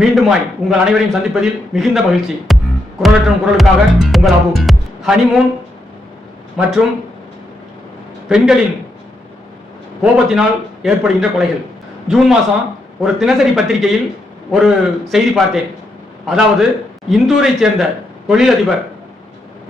மீண்டுமாய் உங்கள் அனைவரையும் சந்திப்பதில் மிகுந்த மகிழ்ச்சி. குரலற்றும் குரலுக்காக உங்கள் அபு. ஹனிமூன் மற்றும் பெண்களின் கோபத்தினால் ஏற்படுகின்ற கொலைகள். ஜூன் மாதம் ஒரு தினசரி பத்திரிகையில் ஒரு செய்தி பார்த்தேன். அதாவது இந்தூரைச் சேர்ந்த தொழிலதிபர்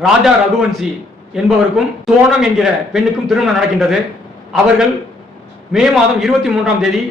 ராஜா ரகுவன்சி என்பவருக்கும் சோனம் என்கிற பெண்ணுக்கும் திருமணம் நடக்கின்றது. அவர்கள் மே மாதம் இருபத்தி மூன்றாம் தேதி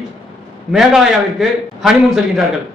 மேகாலயாவிற்கு ஹனிமூன் செல்கின்றார்கள்.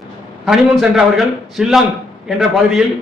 ஹனிமூன் சென்ற அவர்கள் ஷில்லாங் என்ற பகுதியில்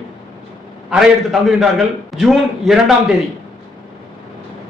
அறையெடுத்து தங்குகின்றார்கள். ஜூன் இரண்டாம் தேதி.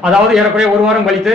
அதாவது ஏறக்குறைய ஒரு வாரம் கழித்து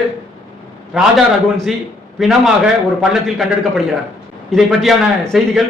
ராஜா ரகுவன்சி பிணமாக ஒரு பள்ளத்தில் கண்டெடுக்கப்படுகிறார். இதை பற்றியான செய்திகள்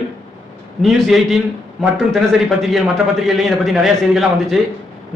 நியூஸ் எயிட்டீன் மற்றும் தினசரி பத்திரிகைகள் மற்ற பத்திரிகைகளையும் இதை பற்றி நிறைய செய்திகள்லாம் வந்துச்சு.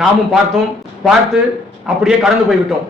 நாமும் பார்த்தோம். பார்த்து அப்படியே கடந்து போய்விட்டோம்.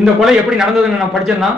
இந்த கொலை எப்படி நடந்ததுன்னு நான் படித்தேன்னா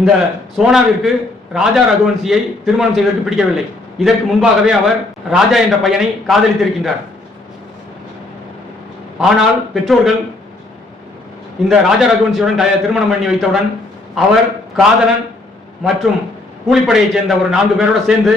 இந்த சோனாவிற்கு ராஜா ரகுவன்சியை திருமணம் செய்வதற்கு பிடிக்கவில்லை. இதற்கு முன்பாகவே அவர் ராஜா என்ற பையனை காதலித்திருக்கின்றார். ஆனால் பெற்றோர்கள் இந்த ராஜா ரகுவன்சியுடன் திருமணம் பண்ணி வைத்தவுடன் அவர் காதலன் மற்றும் கூலிப்படையைச் சேர்ந்த ஒரு நான்கு பேரோடு சேர்ந்து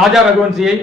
ராஜா ரகுவன்சியை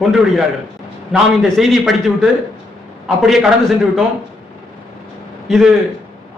கொன்று விடுகிறார்கள். நாம் இந்த செய்தியை படித்துவிட்டு அப்படியே கடந்து சென்று விட்டோம். இது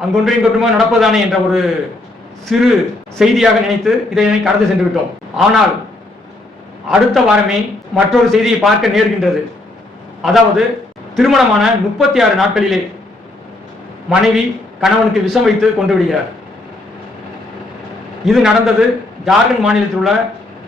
அங்கொன்றையும் கொட்டுமா நடப்பதானே என்ற ஒரு சிறு செய்தியாக நினைத்து இதை கடந்து சென்று விட்டோம். ஆனால் அடுத்த வாரமே மற்றொரு செய்தியை பார்க்க நேர்கின்றது. அதாவது திருமணமான முப்பத்தி ஆறு நாட்களிலே மனைவி கணவனுக்கு விஷம் வைத்து கொண்டு விடுகிறார். இது நடந்தது ஜார்க்கண்ட் மாநிலத்தில் உள்ள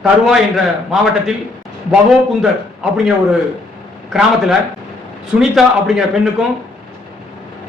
கருவா என்ற மாவட்டத்தில் பவோ குந்தர் அப்படிங்கிற ஒரு கிராமத்தில் சுனிதா அப்படிங்கிற பெண்ணுக்கும்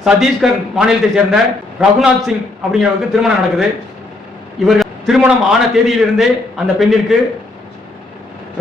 சத்தீஸ்கர் மாநிலத்தை சேர்ந்த ரகுநாத் சிங் அப்படிங்கிறவருக்கு திருமணம் நடக்குது. திருமணம் ஆன தேதியிலிருந்தே அந்த பெண்ணிற்கு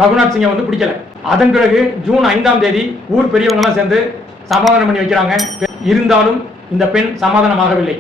ரகுநாத் சிங்கை வந்து பிடிக்கல. அதன் பிறகு ஜூன் ஐந்தாம் தேதி ஊர் பெரியவங்கெல்லாம் சேர்ந்து சமாதானம் பண்ணி வைக்கிறாங்க. இருந்தாலும் இந்த பெண் சமாதானமாகவில்லை.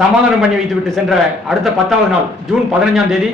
சமாதானம் பண்ணி வைத்துவிட்டு சென்ற அடுத்த பத்தாவது நாள் ஜூன் பதினஞ்சாம் தேதி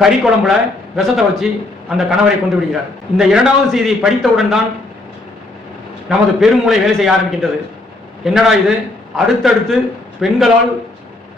கறி குழம்புல விஷத்தை வச்சு அந்த கணவரை கொண்டு விடுகிறார். இந்த இரண்டாவது செய்தியை படித்தவுடன் தான் நமது பெருமூளை வேலை செய்ய ஆரம்பிக்கின்றது. என்னடா இது? அடுத்தடுத்து பெண்களால்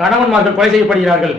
கணவன்மார்கள் கொலை செய்யப்படுகிறார்கள்.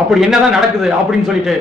அப்படி என்னதான் நடக்குது அப்படின்னு சொல்லிட்டு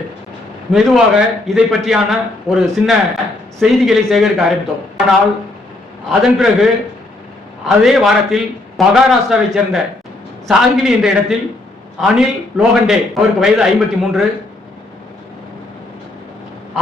மெதுவாக இதை பற்றியான ஒரு சின்ன செய்திகளை சேகரிக்க ஆரம்பித்தோம். ஆனால் அதன் பிறகு அதே வாரத்தில் மகாராஷ்டிராவை சேர்ந்த சாங்கிலி என்ற இடத்தில் அனில் லோகண்டே அவருக்கு வயது ஐம்பத்தி மூன்று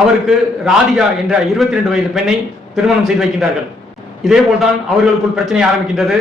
அவருக்கு ராதிகா என்ற இருபத்தி ரெண்டு வயது பெண்ணை திருமணம் செய்து வைக்கின்றார்கள். இதே போல்தான் அவர்களுக்குள் பிரச்சனை ஆரம்பிக்கின்றது.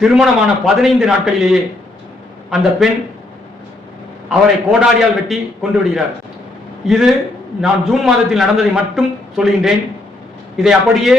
திருமணமான பதினைந்து நாட்களிலேயே அந்த பெண் அவரை கோடாரியால் வெட்டி கொண்டு விடுகிறார். இது நான் ஜூன் மாதத்தில் நடந்ததை மட்டும் சொல்கின்றேன். இதை அப்படியே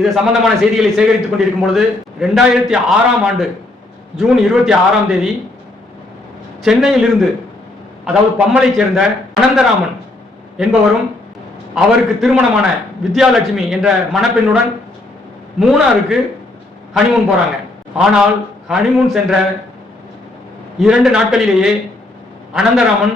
இது சம்பந்தமான செய்திகளை சேகரித்துக் கொண்டிருக்கும் பொழுது ரெண்டாயிரத்தி ஆறாம் ஆண்டு ஜூன் இருபத்தி ஆறாம் தேதி சென்னையிலிருந்து அதாவது பம்மலை சேர்ந்த அனந்தராமன் என்பவரும் அவருக்கு திருமணமான வித்யாலட்சுமி என்ற மணப்பெண்ணுடன் மூணாருக்கு ஹனிமூன் போறாங்க. ஆனால் ஹனிமூன் சென்ற இரண்டு நாட்களிலேயே அனந்தராமன்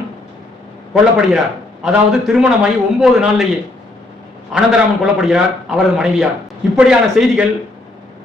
கொல்லப்படுகிறார். அதாவது திருமணமாகி ஒன்பது நாள்லேயே அனந்தராமன் கொல்லப்படுகிறார் அவரது மனைவியார். இப்படியான செய்திகள்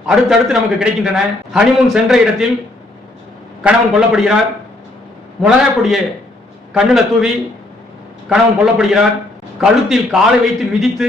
அடுத்தடுத்து நமக்கு கிடைக்கின்றன. ஹனிமூன் சென்ற இடத்தில் கணவன் கொல்லப்படுகிறார். மிளகாய் கண்ணில் தூவி கணவன் கொல்லப்படுகிறார். கழுத்தில் காலை வைத்து மிதித்து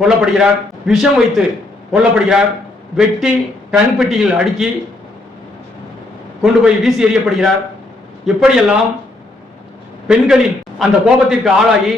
கொல்லப்படுகிறார். விஷம் வைத்து கொல்லப்படுகிறார். வெட்டி கண்பெட்டியில் அடுக்கி கொண்டு போய் வீசி எறியப்படுகிறார். இப்படியெல்லாம் பெண்களின் அந்த கோபத்திற்கு ஆளாகி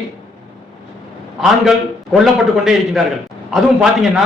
ஆண்கள் கொல்லப்பட்டு கொண்டே இருக்கின்றார்கள். அதுவும் பார்த்தீங்கன்னா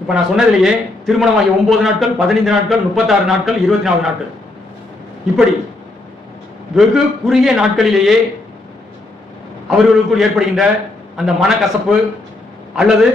இப்ப நான் சொன்னதிலேயே திருமணமாகிய ஒன்பது நாட்கள் பதினைந்து நாட்கள் முப்பத்தாறு நாட்கள் இருபத்தி நாலு நாட்கள். இப்படி வெகு குறுகிய நாட்களிலேயே அவர்களுக்குள் ஏற்படுகின்ற அந்த மனக்கசப்பு அல்லது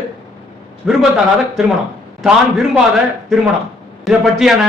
விரும்பத்தகாத திருமணம். தான் விரும்பாத திருமணம். இதை பற்றியான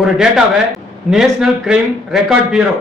ஒரு டேட்டாவை national crime record bureau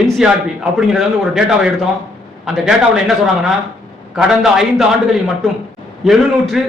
NCRB அப்படிங்கிறது வந்து ஒரு டேட்டாவை எடுத்தோம். அந்த டேட்டாவில் என்ன சொல்கிறாங்கன்னா கடந்த ஐந்து ஆண்டுகளில் மட்டும் எழுநூற்று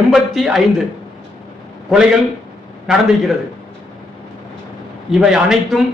எண்பத்தி ஐந்து கொலைகள் நடந்திருக்கிறது. இவை அனைத்தும்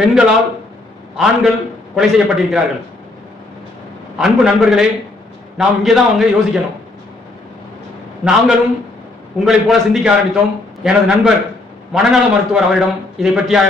பெண்களால் ஆண்கள் கொலை செய்யப்பட்டிருக்கிறார்கள். அன்பு நண்பர்களே நாம் இங்கே தான் வந்து யோசிக்கணும். நாங்களும் உங்களைப் போல சிந்திக்க ஆரம்பித்தோம். எனது நண்பர் மனநல மருத்துவர் அவரிடம் இதை பற்றியா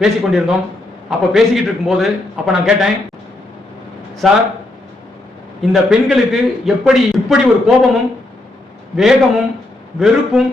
பேசிக் கொண்டிருந்தோம். அப்போ பேசிக்கிட்டு இருக்கும்போது அப்போ நான் கேட்டேன் சார் இந்த பெண்களுக்கு எப்படி இப்படி ஒரு கோபமும் வேகமும் வெறுப்பும்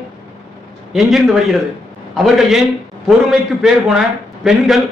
எங்கிருந்து வருகிறது? அவர்கள் ஏன் பொறுமைக்கு பேர் போன பெண்கள்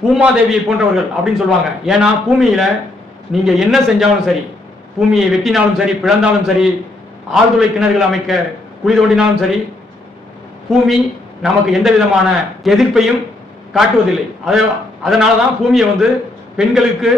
பூமாதேவியை போன்றவர்கள்? அப்படின்னு சொல்லுவாங்க. ஏன்னா பூமியில நீங்க என்ன செஞ்சாலும் சரி பூமியை வெட்டினாலும் சரி பிளந்தாலும் சரி ஆழ்துளை கிணறுகள் அமைக்க குழி தோண்டினாலும் சரி பூமி நமக்கு எந்த விதமான எதிர்ப்பையும் காட்டுவதில்லை. அதை அதனால தான் பூமியை வந்து பெண்களுக்கு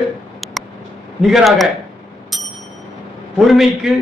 நிகராக பொறுமைக்கு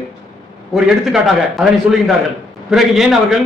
ஒரு எடுத்துக்காட்டாக அதனை சொல்லுகின்றார்கள். பிறகு ஏன் அவர்கள்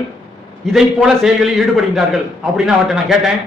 இதை போல செயல்களில் ஈடுபடுகின்றார்கள் அப்படின்னு அவர்கிட்ட நான் கேட்டேன்.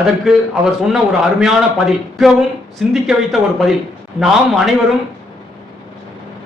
அதற்கு அவர் சொன்ன ஒரு அருமையான பதில் மிகவும் சிந்திக்க வைத்த ஒரு பதில். நாம் அனைவரும்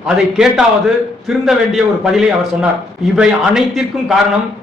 அதை கேட்டாவது திருந்த வேண்டிய ஒரு பதிலை அவர் சொன்னார். இவை அனைத்திற்கும் காரணம்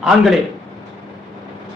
ஆண்களே.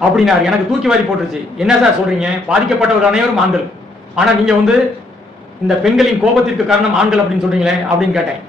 அப்படின்னார். எனக்கு தூக்கி வாரி போட்டுருச்சு. என்ன சார் சொல்றீங்க? பாதிக்கப்பட்டவர் அனைவரும் ஆண்கள். ஆனா நீங்க வந்து இந்த பெண்களின் கோபத்திற்கு காரணம் ஆண்கள் அப்படின்னு சொல்றீங்களே அப்படின்னு கேட்டேன்.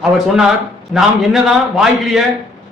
அவர் சொன்னார் நாம் என்னதான் வாய்கிழிய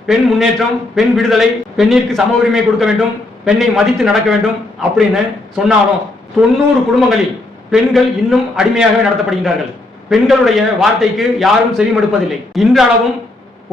பெண் முன்னேற்றம் பெண் விடுதலை பெண்ணிற்கு சம உரிமை கொடுக்க வேண்டும் பெண்ணை மதித்து நடக்க வேண்டும் அப்படின்னு சொன்னாலும் தொண்ணூறு குடும்பங்களில் பெண்கள் இன்னும் அடிமையாகவே நடத்தப்படுகின்றார்கள். பெண்களுடைய வார்த்தைக்கு யாரும் செவிமடுப்பதில்லை. இன்றளவும்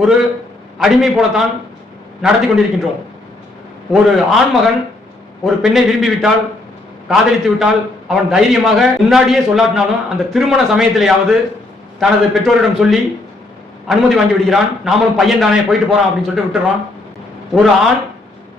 ஒரு அடிமை போலத்தான் நடத்தி கொண்டிருக்கின்றோம். ஒரு ஆண்மகன் ஒரு பெண்ணை விரும்பிவிட்டால் காதலித்து விட்டால் அவன் தைரியமாக முன்னாடியே சொல்லாட்டினாலும் அந்த திருமண சமயத்திலேயாவது தனது பெற்றோரிடம் சொல்லி அனுமதி வாங்கி விடுகிறான். நாமளும் பையன் தானே போயிட்டு போறான் அப்படின்னு சொல்லிட்டு விட்டுறான் ஒரு ஆண்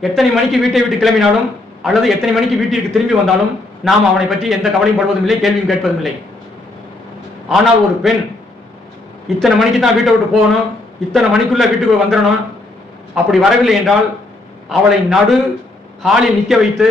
எத்தனை மணிக்கு வீட்டை விட்டு கிளம்பினாலும் அல்லது எத்தனை மணிக்கு வீட்டிற்கு திரும்பி வந்தாலும் நாம் அவனை பற்றி எந்த கவலையும் படுவதும் இல்லை கேள்வியும் கேட்பதும் இல்லை. ஆனால் ஒரு பெண் இத்தனை மணிக்கு தான் வீட்டை விட்டு போகணும் இத்தனை மணிக்குள்ள வீட்டுக்கு வந்துடணும் அப்படி வரவில்லை என்றால் அவளை நடு ஹாலில் நிற்க வைத்து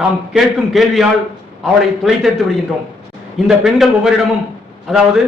நாம் கேட்கும் கேள்வியால் அவளை துளைத்தெடுத்து விடுகின்றோம். இந்த பெண்கள் ஒவ்வொருடமும் அதாவது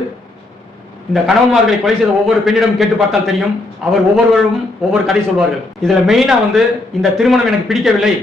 இந்த கணவன்மார்களை கொலை செய்த ஒவ்வொரு பெண்ணிடம் கேட்டு பார்த்தால் தெரியும். அவர் ஒவ்வொருவரும் ஒவ்வொரு கதை சொல்வார்கள். இதில் மெயினாக வந்து இந்த திருமணம் எனக்கு பிடிக்கவில்லை.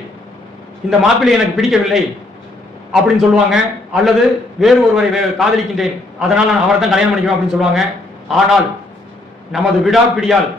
இந்த மாப்பிள்ளை எனக்கு பிடிக்கவில்லை. அப்படின்னு சொல்லுவாங்க. அல்லது வேறு ஒருவரை காதலிக்கின்றேன். அதனால் நான் அவரை தான் கல்யாணம் பண்ணிக்குவேன் அப்படின்னு சொல்லுவாங்க. ஆனால் நமது விடாப்பிடியால்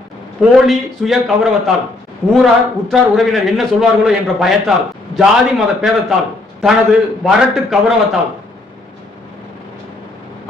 போலி சுய கௌரவத்தால் ஊரார் உற்றார் உறவினர் என்ன சொல்வார்களோ என்ற பயத்தால் ஜாதி மத பேதத்தால் தனது வரட்டு கௌரவத்தால்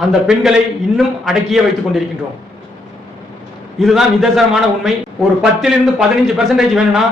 அந்த பெண்களை இன்னும் அடக்கியே வைத்துக் கொண்டிருக்கின்றோம். இதுதான் நிதர்சனமான உண்மை. ஒரு பத்திலிருந்து பதினஞ்சு பெர்சன்டேஜ் வேணும்னா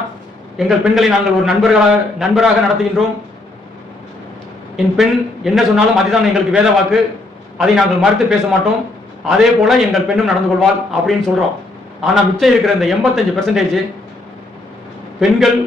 எங்கள் பெண்களை நாங்கள் ஒரு நண்பர்களாக நண்பராக நடத்துகின்றோம். என் பெண் என்ன சொன்னாலும் அதுதான் எங்களுக்கு வேத வாக்கு. அதை நாங்கள் மறுத்து பேச மாட்டோம். அதே போல எங்கள் பெண்ணும் நடந்து கொள்வாள் அப்படின்னு சொல்றோம். ஆனா மிச்சம் இருக்கிற இந்த எண்பத்தஞ்சு பெர்சன்டேஜ் பெண்கள்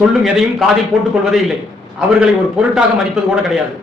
சொல்லும் எதையும் காதில் போட்டுக்கொள்வதே இல்லை. அவர்களை ஒரு பொருட்டாக மதிப்பது கூட கிடையாது.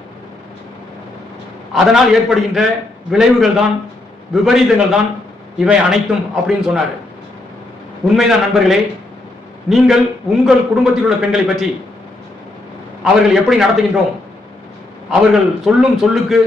அதனால் ஏற்படுகின்ற விளைவுகள் தான் விபரீதங்கள் தான் இவை அனைத்தும் அப்படின்னு சொன்னார் உண்மைதான் நண்பர்களே நீங்கள் உங்கள் குடும்பத்தில் உள்ள பெண்களை பற்றி அவர்கள் எப்படி நடத்துகின்றோம்? அவர்கள் சொல்லும் சொல்லுக்கு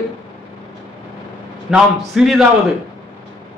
நாம் சிறிதாவது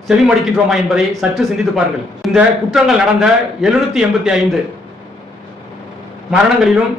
செவிமடிக்கின்றோமா என்பதை சற்று சிந்தித்து பாருங்கள். இந்த குற்றங்கள் நடந்த எழுநூத்தி எண்பத்தி ஐந்து மரணங்களிலும்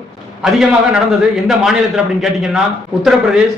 அதிகமாக நடந்தது எந்த மாநிலத்தில் அப்படின்னு கேட்டீங்கன்னா உத்தரப்பிரதேஷ்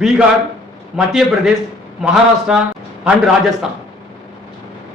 பீகார் மத்திய பிரதேஷ் மகாராஷ்டிரா அண்ட் ராஜஸ்தான்.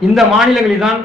இந்த மாநிலங்களில் தான்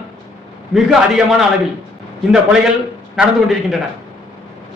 மிக அதிகமான அளவில் இந்த கொலைகள் நடந்து கொண்டிருக்கின்றன.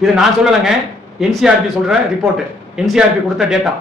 இது நான் சொல்லலைங்க என்சிஆர்பி சொல்ற ரிப்போர்ட் என்சிஆர்பி கொடுத்த டேட்டா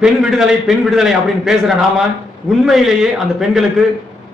பெண் விடுதலை பெண் விடுதலை அப்படின்னு பேசுற நாம உண்மையிலேயே அந்த பெண்களுக்கு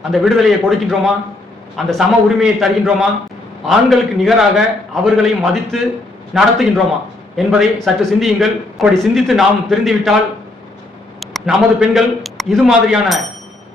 அந்த விடுதலையை கொடுக்கின்றோமா? அந்த சம உரிமையை தருகின்றோமா? ஆண்களுக்கு நிகராக அவர்களை மதித்து நடத்துகின்றோமா? என்பதை சற்று சிந்தியுங்கள். அப்படி சிந்தித்து நாம் திருந்திவிட்டால் நமது பெண்கள் இது மாதிரியான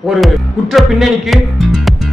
ஒரு குற்ற பின்னணிக்கு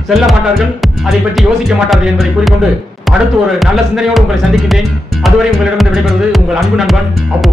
செல்ல மாட்டார்கள் அதை பற்றி யோசிக்க மாட்டார்கள் என்பதை கூறிக்கொண்டு அடுத்து ஒரு நல்ல சிந்தனையோடு உங்களை சந்திக்கின்றேன். அதுவரை உங்களிடமிருந்து விடைபெறுவது உங்கள் அன்பு நண்பன் அப்பு